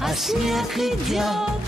а снег идет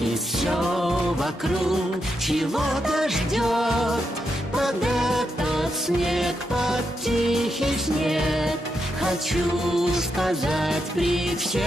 И все вокруг чего-то ждет Под этот снег, под тихий снег Хочу сказать при всех.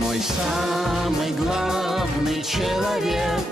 Мой самый главный человек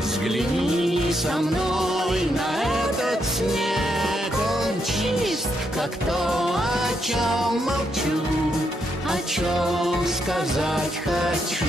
Взгляни со мной на этот снег. Он чист, как то, о чем молчу О чем сказать хочу.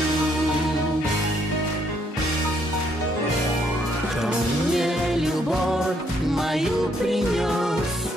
Кто мне любовь мою принес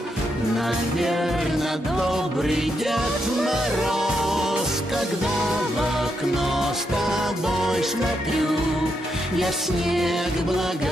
Наверно, добрый Дед Мороз. Когда в окно с тобой смотрю Я снег благодарю.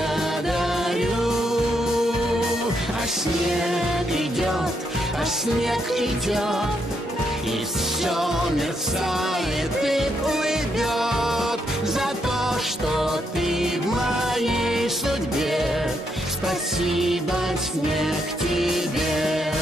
А снег идет, а снег идет И все мерцает и плывет За то, что ты в моей судьбе. Спасибо, снег, тебе.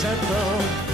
За то,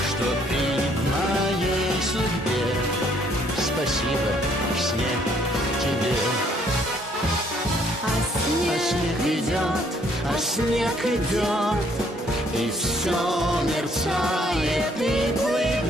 а снег идет И все мерцает и плывет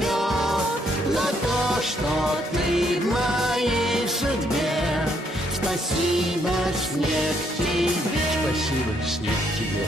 За то, что ты в моей судьбе. Спасибо, снег, тебе. Спасибо, снег, тебе.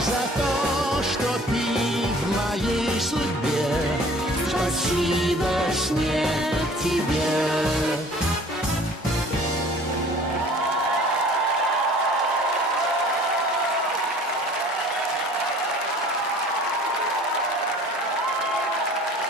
За то, что ты в моей судьбе. Спасибо, снег, тебе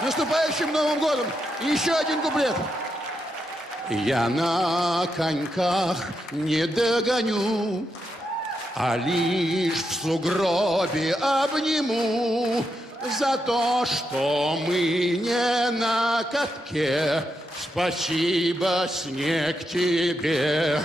наступающим Новым годом! И еще один куплет. Я на коньках не догоню, а лишь в сугробе обниму за то, что мы не на катке. Спасибо, снег тебе.